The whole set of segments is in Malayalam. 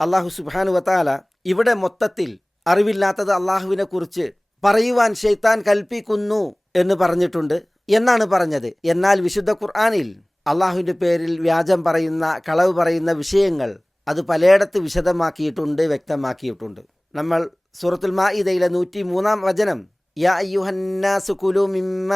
അള്ളാഹു സുബാനു വത്താല ഇവിടെ മൊത്തത്തിൽ അറിവില്ലാത്തത് അള്ളാഹുവിനെ കുറിച്ച് പറയുവാൻ ഷെയ്ത്താൻ കൽപ്പിക്കുന്നു എന്ന് പറഞ്ഞിട്ടുണ്ട്. എന്നാണ് പറഞ്ഞത്. എന്നാൽ വിശുദ്ധ ഖുർആാനിൽ അള്ളാഹുവിന്റെ പേരിൽ വ്യാജം പറയുന്ന കളവ് പറയുന്ന വിഷയങ്ങൾ അത് പലയിടത്ത് വിശദമാക്കിയിട്ടുണ്ട് വ്യക്തമാക്കിയിട്ടുണ്ട്. നമ്മൾ സൂറത്തുൽ മാഇദയിലെ നൂറ്റി മൂന്നാം വചനം യാ അയ്യുഹന്നാസു കുലു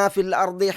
ഫിൽ അർദി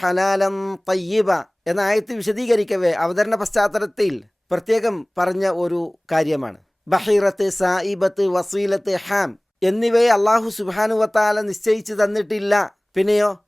എന്ന ആയത്ത് വിശദീകരിക്കവേ അവതരണ പശ്ചാത്തലത്തിൽ പ്രത്യേകം പറഞ്ഞ ഒരു കാര്യമാണ്. ബഹീറത്ത് സായിബത്ത് വസീലത്ത് ഹാം എന്നിവയെ അള്ളാഹു സുബാനു വത്താല നിശ്ചയിച്ചു തന്നിട്ടില്ല. പിന്നെയോ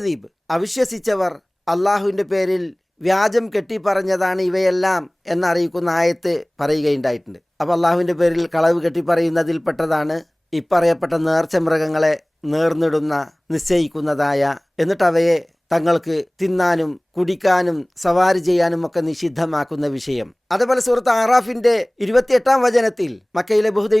അവിശ്വസിച്ചവർ അള്ളാഹുവിന്റെ പേരിൽ വ്യാജം കെട്ടിപ്പറഞ്ഞതാണ് ഇവയെല്ലാം എന്നറിയിക്കുന്ന ആയത്ത് പറയുകയുണ്ടായിട്ടുണ്ട്. അപ്പോൾ അള്ളാഹുവിന്റെ പേരിൽ കളവ് കെട്ടിപ്പറയുന്നതിൽപ്പെട്ടതാണ് ഇപ്പറയപ്പെട്ട നേർച്ച മൃഗങ്ങളെ നേർന്നിടുന്ന നിശ്ചയിക്കുന്നതായ എന്നിട്ട് അവയെ തങ്ങൾക്ക് തിന്നാനും കുടിക്കാനും സവാരി ചെയ്യാനും ഒക്കെ നിഷിദ്ധമാക്കുന്ന വിഷയം. അതേപോലെ സുഹൃത്ത് ആറാഫിന്റെ ഇരുപത്തിയെട്ടാം വചനത്തിൽ മക്കയിലെ ബഹുദൈ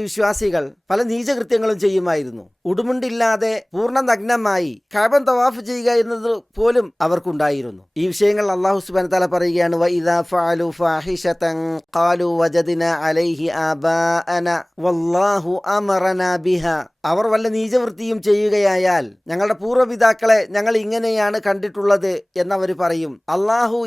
വിശ്വാസികൾ പല നീചകൃത്യങ്ങളും ചെയ്യുമായിരുന്നു. ഉടുമുണ്ടില്ലാതെ പൂർണ നഗ്നമായി കാബൻ തവാഫ് ചെയ്യുക എന്നത് പോലും അവർക്കുണ്ടായിരുന്നു. ഈ വിഷയങ്ങൾ അള്ളാഹു സുബാൻ തല പറയുകയാണ് "വഇദാ ഫഅലു ഫാഹിശതൻ ഖാലു വജദ്ന അലൈഹി ആബാഅന വല്ലാഹു അമറനാ ബിഹ. അവർ വല്ല നീചവൃത്തിയും ചെയ്യുകയായാൽ ഞങ്ങളുടെ പൂർവപിതാക്കളെ ഞങ്ങൾ ഇങ്ങനെയാണ് കണ്ടിട്ടുള്ളത് എന്നവർ പറയും അള്ളാഹു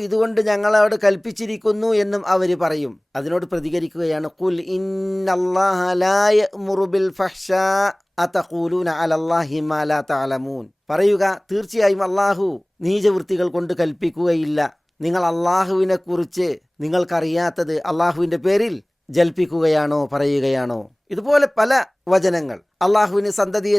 ഇതുകൊണ്ട് ഞങ്ങളോട് കൽപ്പിച്ചിരിക്കുന്നു എന്നും അവർ പറയും. അതിനോട് പ്രതികരിക്കുകയാണ് കുൽ ഇന്നല്ലാഹ ലാ യഅ്മുറു ബിൽ ഫഹ്ശാ അതഖൂലൂന അലല്ലാഹി മാ ലാ തഅലമൂൻ. പറയുക തീർച്ചയായും അള്ളാഹു നീചവൃത്തികൾ കൊണ്ട് കൽപ്പിക്കുകയില്ല. നിങ്ങൾ അള്ളാഹുവിനെ കുറിച്ച് നിങ്ങൾക്കറിയാത്തത് അള്ളാഹുവിന്റെ പേരിൽ ജൽപ്പിക്കുകയാണോ പറയുകയാണോ? ഇതുപോലെ പല വചനങ്ങൾ. അള്ളാഹുവിന് സന്തതിയെ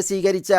സ്വീകരിച്ച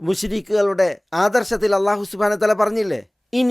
മുഷിരിക്കുകളുടെ ആദർശത്തിൽ അള്ളാഹു സുബാന പറഞ്ഞില്ലേ? ഇൻ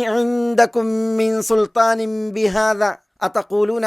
മിൻ ബിഹാദ അതഖൂലൂന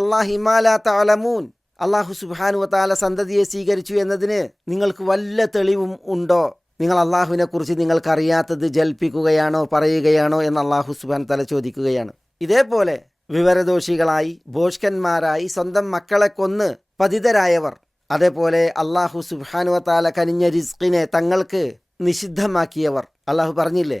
മാ ലാ തഅലമൂൻ. അള്ളാഹു സുബാനു താല സന്തതിയെ സ്വീകരിച്ചു എന്നതിന് നിങ്ങൾക്ക് വല്ല തെളിവും ഉണ്ടോ? നിങ്ങൾ അള്ളാഹുവിനെ കുറിച്ച് നിങ്ങൾക്കറിയാത്തത് ജൽപ്പിക്കുകയാണോ പറയുകയാണോ എന്ന് അള്ളാഹു സുബാൻ തല ചോദിക്കുകയാണ്. ഇതേപോലെ വിവരദോഷികളായി ഭോഷ്കന്മാരായി സ്വന്തം മക്കളെ കൊന്ന് പതിതരായവർ അതേപോലെ അള്ളാഹു സുബാനുവത്താല കനിഞ്ഞ റിസ്കിനെ തങ്ങൾക്ക് നിഷിദ്ധമാക്കിയവർ. അള്ളാഹു പറഞ്ഞില്ലേ?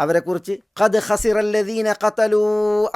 അവരെക്കുറിച്ച് ഖദ് ഖസിറല്ലദീന ഖതലൂ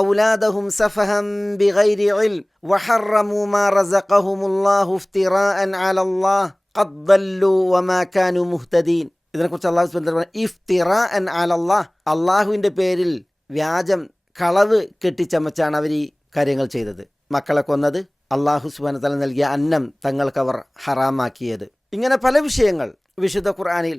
ഔലാദഹും സഫഹം ബിഗൈരി ഇൽം വഹറമു മാ റസഖഹുമുല്ലാഹു ഇഫ്തിറാഅൻ അലല്ലാഹ് ഖദ് ضلوا വമാ കാനൂ മുഹ്തദീൻ ഇതിനെക്കുറിച്ച് അള്ളാഹു സുബ്ഹാനഹു വ തആല ഇഫ്തിറാഅൻ അലല്ലാഹ് അള്ളാഹുവിൻ്റെ പേരിൽ വ്യാജം കളവ് കെട്ടിച്ചമച്ചാണ് അവർ ഈ കാര്യങ്ങൾ ചെയ്തത് മക്കളെ കൊന്നത് അള്ളാഹു സുബാന തല നൽകിയ അന്നം തങ്ങൾക്കവർ ഹറാമാക്കിയത് ഇങ്ങനെ പല വിഷയങ്ങൾ വിശുദ്ധ ഖുർആാനിൽ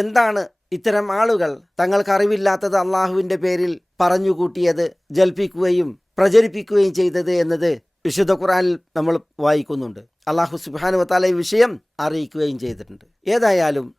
എന്താണ് ഇത്തരം ആളുകൾ തങ്ങൾക്ക് അറിവില്ലാത്തത് അള്ളാഹുവിന്റെ പേരിൽ പറഞ്ഞുകൂട്ടിയത് ജൽപ്പിക്കുകയും പ്രചരിപ്പിക്കുകയും ചെയ്തത് എന്നത് വിശുദ്ധ ഖുറാനിൽ നമ്മൾ വായിക്കുന്നുണ്ട്. അള്ളാഹു സുബാനു വത്താല ഈ വിഷയം അറിയിക്കുകയും ചെയ്തിട്ടുണ്ട്. ഏതായാലും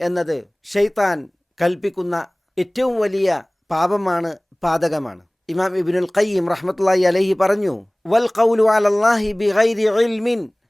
എന്നത് ഷെയ്ത്താൻ കൽപ്പിക്കുന്ന ഏറ്റവും വലിയ പാപമാണ് പാതകമാണ്. ഇമാം ഇബിനുൽ ഖയ്യിം റഹ്മത്തുള്ളാഹി അലഹി പറഞ്ഞു വൽ ഖൗലു അലല്ലാഹി ബിഗൈരി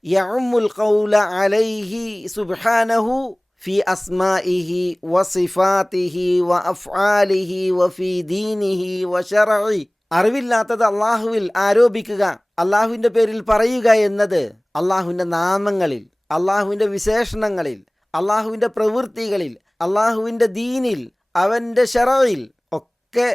യഉമ്മുൽ ഖൗല അലൈഹി സുബ്ഹാനഹു ഫി അസ്മാഇഹി വസിഫാതിഹി വഅഫ്ആലിഹി വഫി ദീനിഹി വശറഇ അറിവില്ലാത്തത് അള്ളാഹുവിൽ ആരോപിക്കുക അള്ളാഹുവിന്റെ പേരിൽ പറയുക എന്നത് അള്ളാഹുവിന്റെ നാമങ്ങളിൽ അള്ളാഹുവിന്റെ വിശേഷണങ്ങളിൽ അള്ളാഹുവിന്റെ പ്രവൃത്തികളിൽ അള്ളാഹുവിന്റെ ദീനിൽ അവന്റെ ഷറയിൽ ഒക്കെ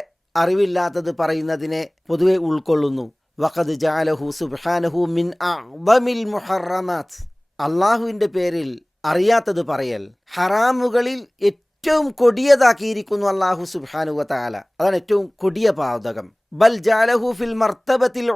അറിവില്ലാത്തത് പറയുന്നതിനെ പൊതുവെ ഉൾക്കൊള്ളുന്നു. വഖദ് ജാലഹു സുബ്ഹാനഹു മിൻ അഅ്ബമിൽ മുഹറമാത്ത് അള്ളാഹുവിന്റെ പേരിൽ അറിയാത്തത് പറയൽ. ഹറാമുകളിൽ ഏറ്റവും കൊടിയതാക്കിയിരിക്കുന്നു അള്ളാഹു സുബ്ഹാനു താല അതാണ് ഏറ്റവും കൊടിയ പാതകം. ബൽ ജാലഹു ഫിൽ മർത്തബത്തിൽ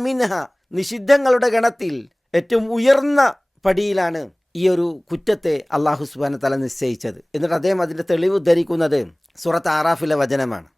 മിൻഹ. നിഷിദ്ധങ്ങളുടെ ഗണത്തിൽ ഏറ്റവും ഉയർന്ന പടിയിലാണ് ഈ ഒരു കുറ്റത്തെ അള്ളാഹു സുബാന തല നിശ്ചയിച്ചത്. എന്നിട്ട് അദ്ദേഹം അതിന്റെ തെളിവ് ഉദ്ധരിക്കുന്നത് സുറത്ത് ആറാഫിലെ വചനമാണ്.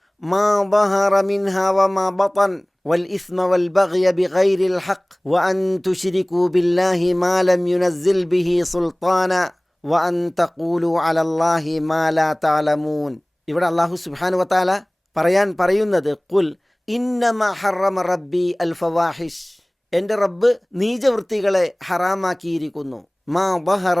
ഖുൽ ഇന്നമാ ഹറമ റബ്ബിയൽ ഫവാഹിഷ് മാ ظهر منها وما بطن والإثم والبغي بغير الحق وأن تشركوا بالله ما لم ينزل به سلطانا وأن تقولوا على الله ما لا تعلمون ഇവിടെ അള്ളാഹു സുബ്ഹാനു വതാല പറയാൻ പറയുന്നത് കുൽ ഇന്നമ ഹറമ റബ്ബി അൽ ഫവാഹിഷ് എൻ്റെ റബ്ബ് നീചവൃത്തികളെ ഹറാമാക്കിയിരിക്കുന്നു മാ ബഹറ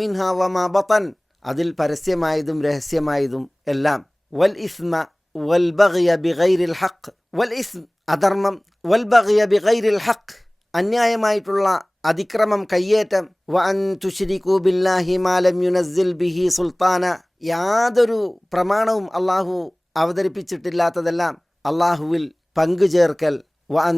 മിൻഹ വമാ ബതൻ അതിൽ പരസ്യമായതും രഹസ്യമായതും എല്ലാം വൽ ഇസ്മ വൽ ബഗ്യ ബിഗൈരിൽ ഹഖ് വൽ ഇസ്ം അധർമ്മം. വൽ ബഗ്യ ബിഗൈരിൽ ഹഖ് അന്യായമായിട്ടുള്ള അതിക്രമം കയ്യേറ്റം. വ അൻ തുശ്രിക്കു ബില്ലാഹി മാലം യുനസ്സിൽ ബിഹി സുൽത്താന യാതൊരു പ്രമാണവും അള്ളാഹു അവതരിപ്പിച്ചിട്ടില്ലാത്തതെല്ലാം അള്ളാഹുവിൽ പങ്കുചേർക്കൽ. വ അൻ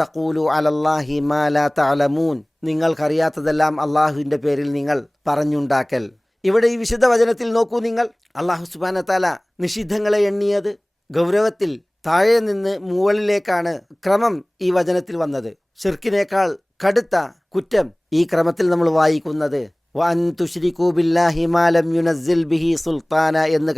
തഖൂലു അലല്ലാഹി മാലാ തഅലമൂൻ നിങ്ങൾക്കറിയാത്തതെല്ലാം അള്ളാഹുവിന്റെ പേരിൽ നിങ്ങൾ പറഞ്ഞുണ്ടാക്കൽ. ഇവിടെ ഈ വിശുദ്ധ വചനത്തിൽ നോക്കൂ നിങ്ങൾ. അള്ളാഹു സുബാനത്താല നിഷിദ്ധങ്ങളെ എണ്ണിയത് ഗൗരവത്തിൽ താഴെ നിന്ന് മുകളിലേക്കാണ് ക്രമം ഈ വചനത്തിൽ വന്നത്. ഷിർക്കിനേക്കാൾ കടുത്ത കുറ്റം ഈ ക്രമത്തിൽ നമ്മൾ വായിക്കുന്നത്. വൻ തുഷ്രിഖൂ ബില്ലാഹി മാ ലം യുനസ്സിൽ ബിഹി സുൽത്താന എന്ന്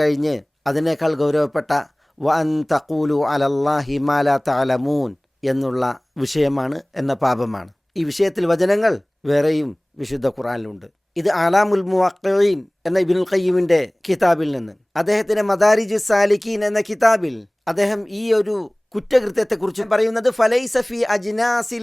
കഴിഞ്ഞ് അതിനേക്കാൾ ഗൗരവപ്പെട്ട വൻ തഖൂലു അലല്ലാഹി മാ ലാ തഅലമൂൻ എന്നുള്ള വിഷയമാണ് എന്ന പാപമാണ്. ഈ വിഷയത്തിൽ വചനങ്ങൾ വേറെയും വിശുദ്ധ ഖുറാനിലുണ്ട് ഇത് ആലാമുൽ മുവഖീൻ എന്ന ഇബിനുൽ ഖയ്യിമിന്റെ കിതാബിൽ നിന്ന്. അദ്ദേഹത്തിന്റെ മദാരിജു സാലിഖീൻ എന്ന കിതാബിൽ അദ്ദേഹം ഈ ഒരു കുറ്റകൃത്യത്തെക്കുറിച്ച് പറയുന്നത്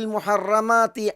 മുഹറമാതി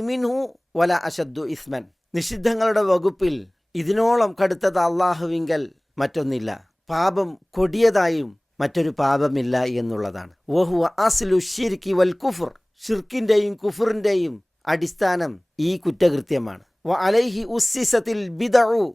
മിൻഹു നിഷിദ്ധങ്ങളുടെ വകുപ്പിൽ ഇതിനോളം കടുത്തത് അള്ളാഹുവിങ്കൽ മറ്റൊന്നില്ല. പാപം കൊടിയതായും മറ്റൊരു പാപമില്ല എന്നുള്ളതാണ്. ഓഹു അസ്ലു ഷിർക്കി വൽ കുഫർ. ഷിർക്കിന്റെയും കുഫറിന്റെയും അടിസ്ഥാനം ഈ കുറ്റകൃത്യമാണ്. അലൈഹി ബിദഉ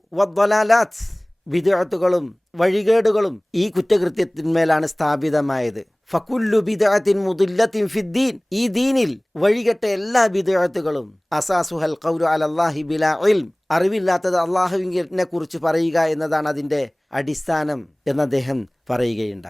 വഴികേടുകളും ഈ കുറ്റകൃത്യത്തിന്മേലാണ് സ്ഥാപിതമായത്. ഫക്കുല്ലു ബിദഅത്തിൻ മുദില്ലത്തിൻ ഫിദ്ദീൻ. ഈ ദീനിൽ വഴികെട്ട എല്ലാ ബിദഅത്തുകളും അസാസുഹൽ ഖൗലു അലല്ലാഹി ബിലാ ഇൽം. അറിവില്ലാത്തത് അള്ളാഹുവിനെ കുറിച്ച് പറയുക എന്നതാണ് അതിന്റെ അടിസ്ഥാനം എന്ന് അദ്ദേഹം പറയുകയുണ്ടായി.